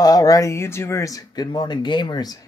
Alrighty, YouTubers. Good morning, gamers.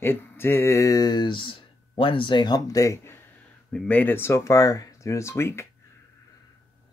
It is Wednesday, hump day. We made it so far through this week.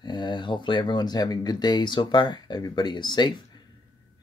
Uh, hopefully everyone's having a good day so far. Everybody is safe.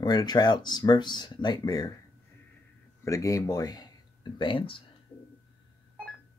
And we're going to try out Smurfs Nightmare for the Game Boy Advance.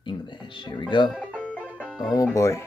English. Here we go. Oh boy.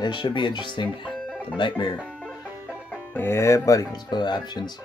This should be interesting. The Nightmare. Yeah, buddy. Let's go to options.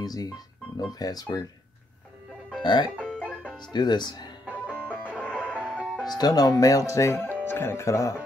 Easy. No password. Alright. Let's do this. Still no mail today. It's kind of cut off.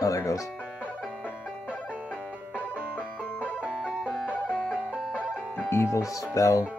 Oh, there goes. The evil spell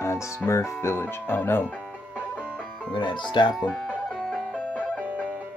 on Smurf Village. Oh no. We're gonna have to stop them.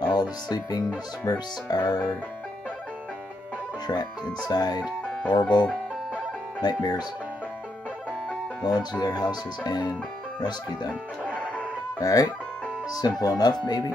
All the sleeping Smurfs are trapped inside horrible nightmares. Go into their houses and rescue them. Alright? Simple enough, maybe.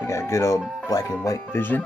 We got a good old black and white vision.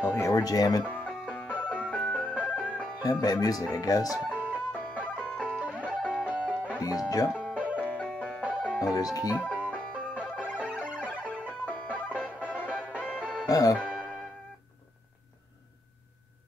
Oh yeah, we're jamming. Not bad music, I guess. These jump. Oh, there's key. Uh oh.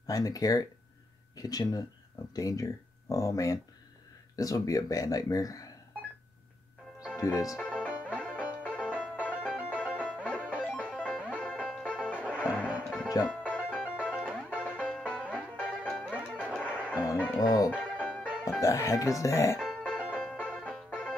Find the carrot. Kitchen of danger. Oh man. This would be a bad nightmare. Let's do this. Jump. Oh, whoa. What the heck is that?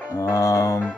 Um.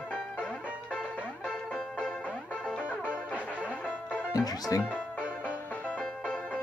Interesting.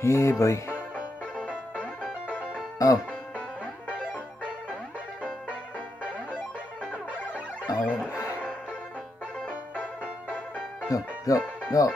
Hey, boy. Oh. Oh. Go, go, go.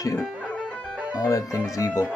Shoot. All that thing's evil.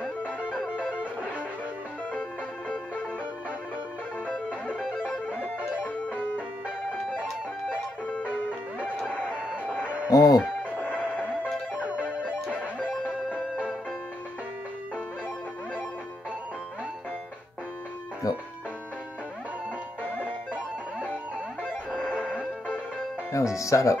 That was a setup.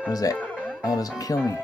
What was that? Oh, does it kill me?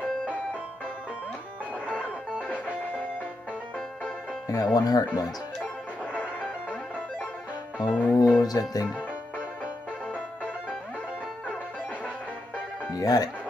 I got one heart left. Oh, what is that thing? You got it.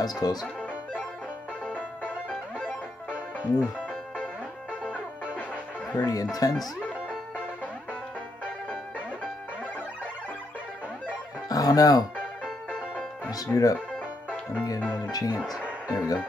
That was close. Ooh. Pretty intense. Oh no! I screwed up. Let me get another chance. There we go.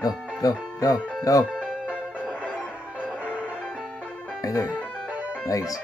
Go, go, go, go. Right there. Nice.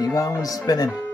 Keep on spinning.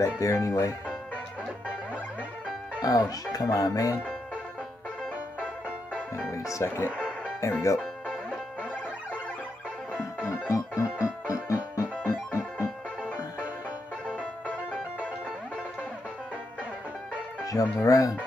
Back there anyway. Oh, come on, man. Wait a second. There we go. Jump around.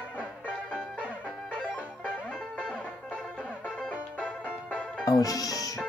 Oh, sh!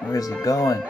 Where's it going?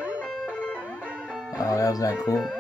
Oh, that was not cool.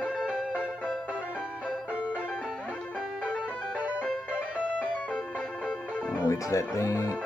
That thing.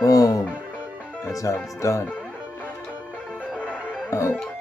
Boom. That's how it's done. Oh.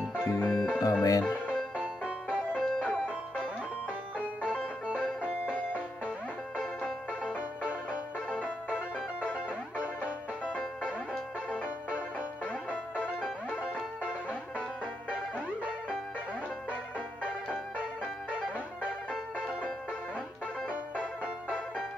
Do- Oh man.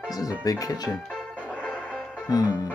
This is a big kitchen. Hmm.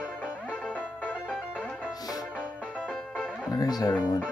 Where is everyone?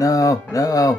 No, no.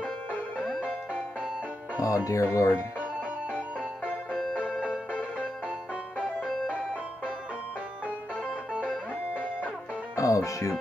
Oh, dear Lord. Oh, shoot.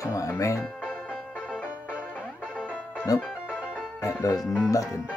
Come on, man. Nope. That does nothing.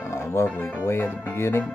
Oh, lovely. Way at the beginning.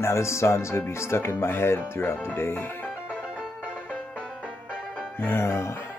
Now this song's gonna be stuck in my head throughout the day. Yeah.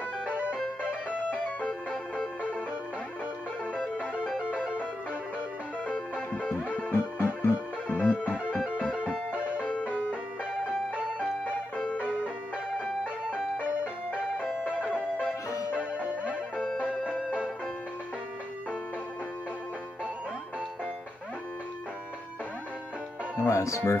Smurf.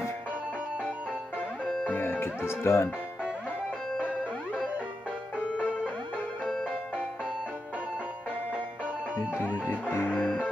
We gotta get this done. Do-do-do-do-do.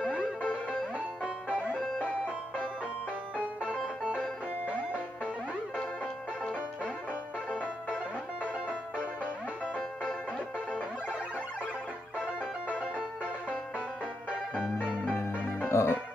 Mm,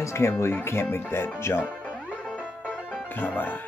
I just can't believe you can't make that jump. Come on.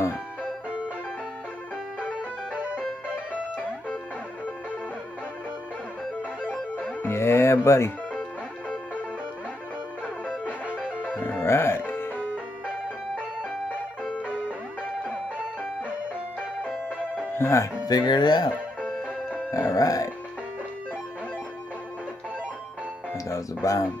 That was a bomb.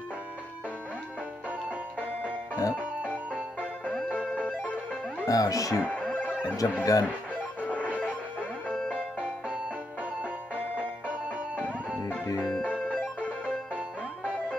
Yep. Oh shoot! I jumped the gun.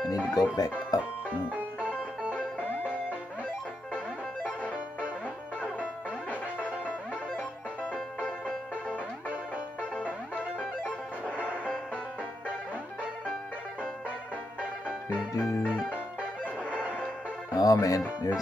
I need to go back up.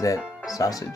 that sausage?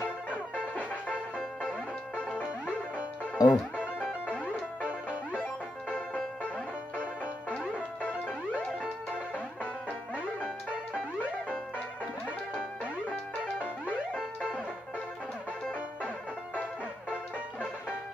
Oh.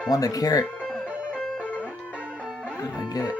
Want the carrot. I get it.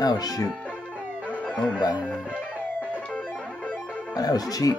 Oh shoot. Oh, by. That was cheap.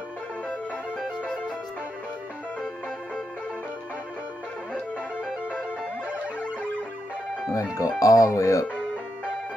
To go all the way up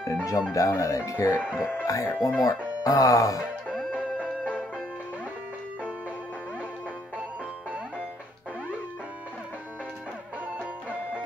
and jump down on that carrot. Go higher. One more. Ah.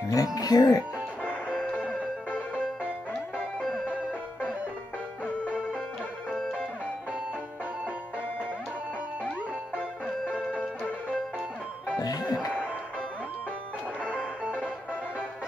Give me that carrot.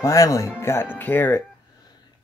Finally got the carrot.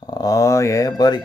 Oh yeah, buddy.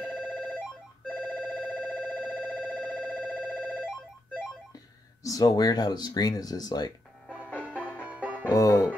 so weird how the screen is just like, whoa.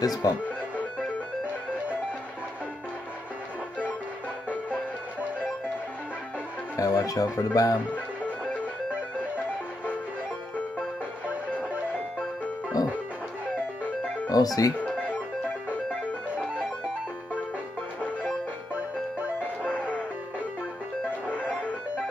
Fist bump. Gotta watch out for the bomb. Oh, see?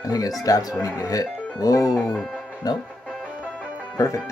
I think it stops when you get hit. Whoa. Nope. Perfect.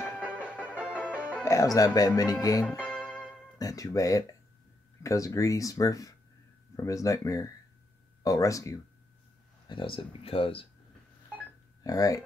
That was not a bad mini game. Not too bad. Because greedy smurf from his nightmare. Oh, rescue. I thought it said because. Alright.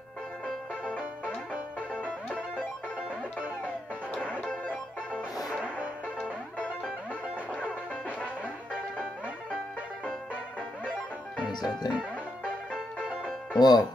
Whoa.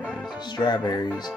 There's the strawberries.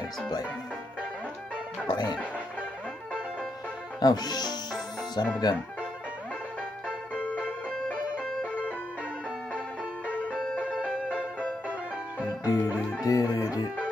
Nice play. Bam. Oh, sh son of a gun. Do, do, do, do, do.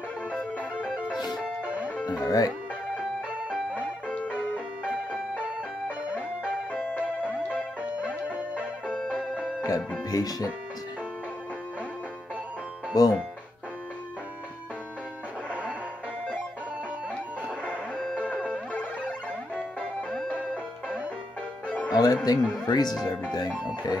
Freezes everything. Okay.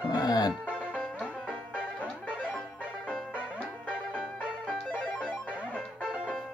Come on.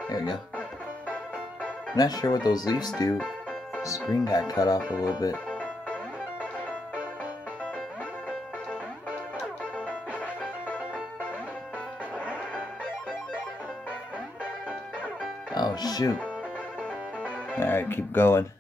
There we go. I'm not sure what those leaves do. Screen got cut off a little bit. Alright, keep going.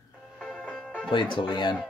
Play till the end.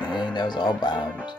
And that was all bombs.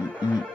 Mm-mm-mm.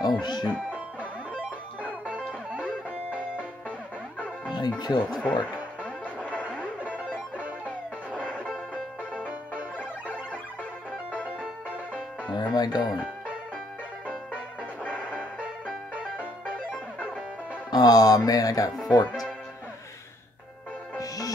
Oh shoot. how you kill a fork. Where am I going? oh, man, I got forked.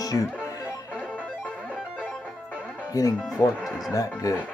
Shoot. Getting forked is not good.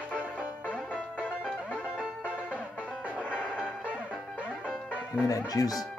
Give me that juice.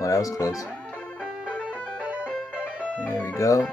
Well, that was close. There we go.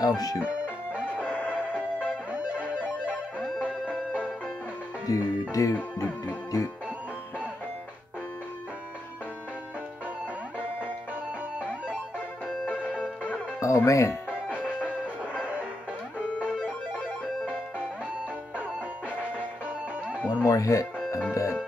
Oh shoot. Do do do do do. Oh man. More hit, I'm dead.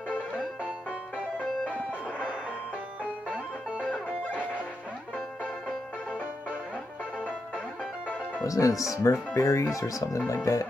Wasn't it Smurf berries or something like that?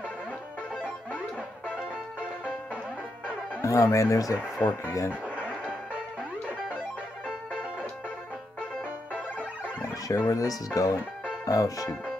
Oh man, there's a fork again. Not sure where this is going. Oh shoot.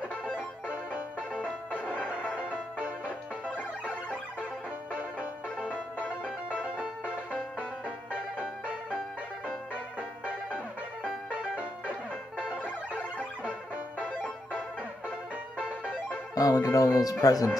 present.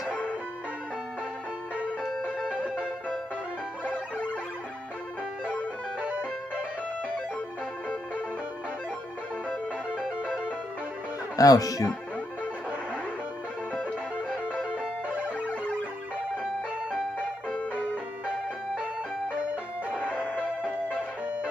Oh, shoot.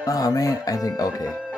Oh, man, I think, okay.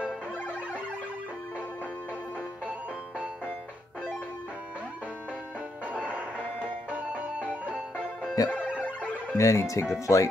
Then to take the flight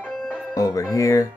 over here.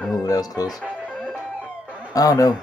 Oh, that was close. Oh no.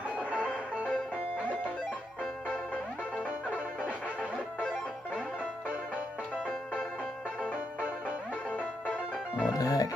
What the heck?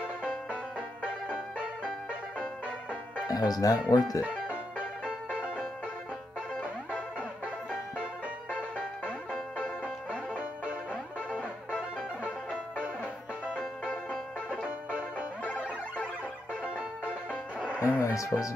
That was not worth it.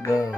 Go?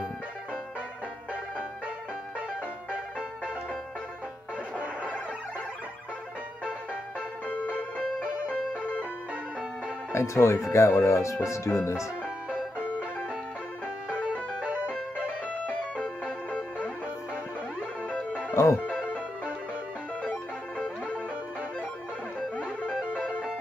I totally forgot what I was supposed to do in this. Oh.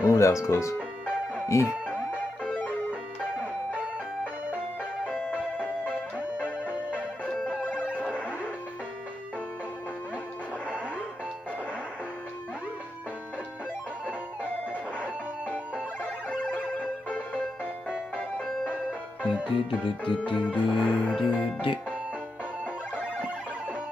Oh, that was close. Eek.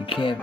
You can't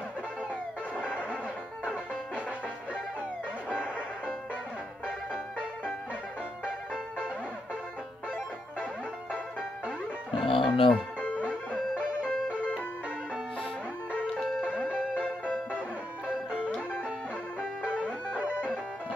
Oh no.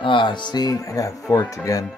Ah, see, I got forked again.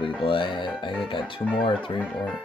Be glad. I got two more, three more.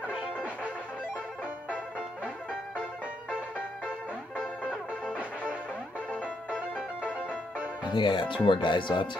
I think I got two more guys left.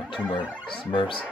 Or two more Smurfs.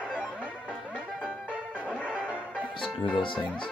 Screw those things.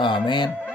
Oh man.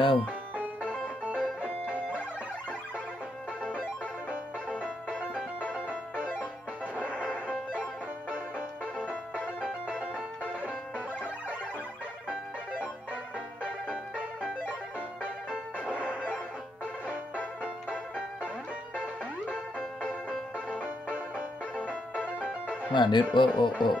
Come on, dude. Whoa, whoa, whoa.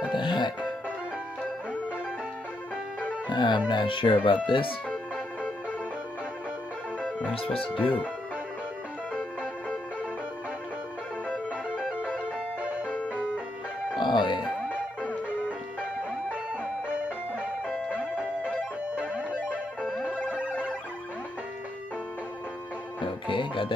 What the heck? I'm not sure about this. What am I supposed to do?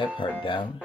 That part down.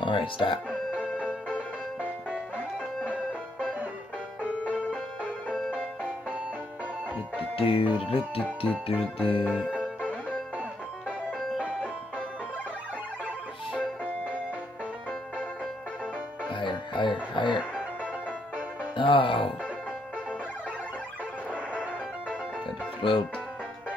Alright, stop. Do, do, do, do, do, do.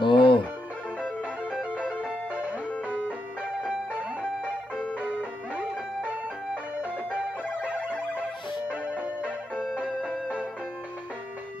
Oh.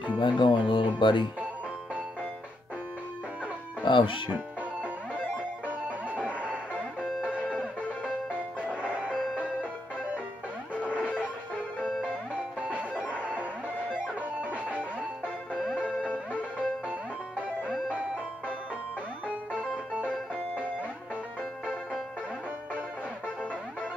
Keep on going, little buddy. Oh, shoot.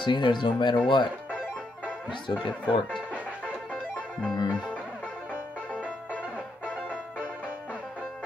See, there's no matter what. You still get forked. Hmm.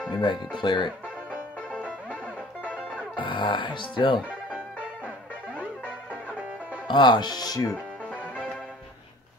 Maybe I could clear it. Ah, still. Ah, shoot.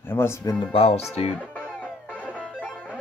That must have been the boss, dude.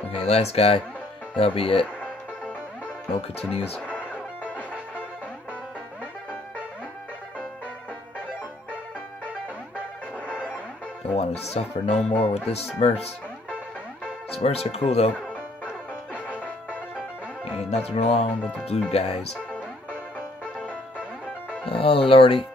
Okay, last guy. That'll be it. No continues. To suffer no more with this Smurfs. Smurfs are cool though. Ain't nothing wrong with the blue guys. Oh lordy.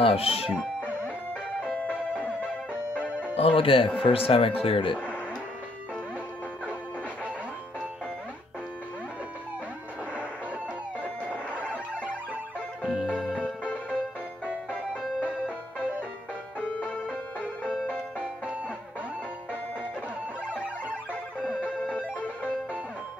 Oh, shoot. Oh, look at that. First time I cleared it.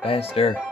Faster.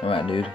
On, dude.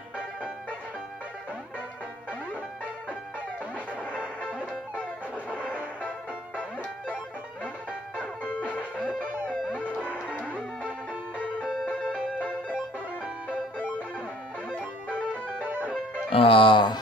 Ah.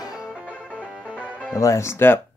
The last step.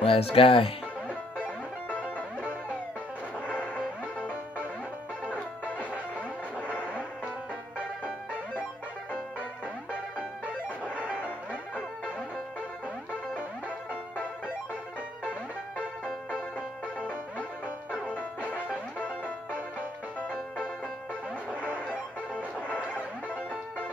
Last guy.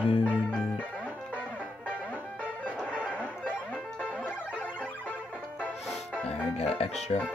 I got extra.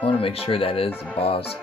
I want to make sure that is the boss.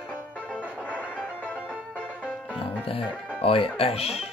Oh, what the heck? Oh yeah, Ash.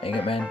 Dang it, man.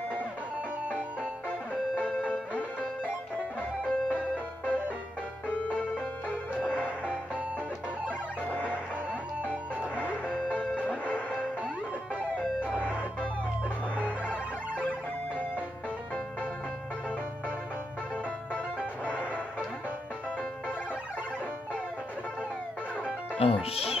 Oh,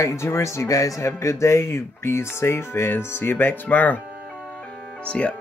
Alright, YouTubers, you guys have a good day. You be safe and see you back tomorrow. See ya.